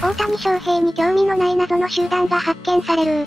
大谷翔平に興味のない謎の集団が発見される。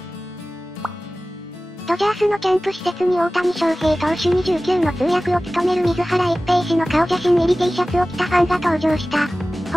ドジャースのキャンプ施設に大谷翔平投手29の通訳を務める水原一平氏の顔写真入り T シャツを着たファンが登場した。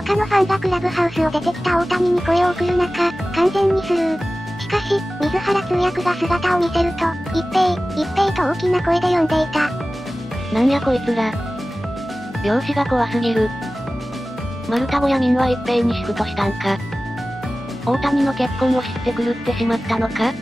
他のファンがクラブハウスを出てきた大谷に声を送る中、完全にスルー。しかし、水原通訳が姿を見せると、一平、一平と大きな声で呼んでいた。なんやこいつら。容姿が怖すぎる。丸太小屋民は一平にシフトしたんか。大谷の結婚を知って狂ってしまったのか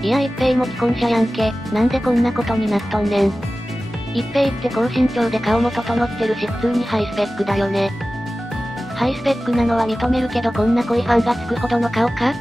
いや一平も既婚者やんけ、なんでこんなことになっとんねん。一平って高身長で顔も整ってるし普通にハイスペックだよね。ハイスペックなのは認めるけどこんな濃いファンがつくほどの顔か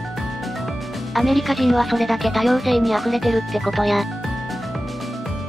アメリカ人はそれだけ多様性に溢れてるってことや。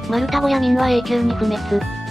丸太小屋民は永久に不滅。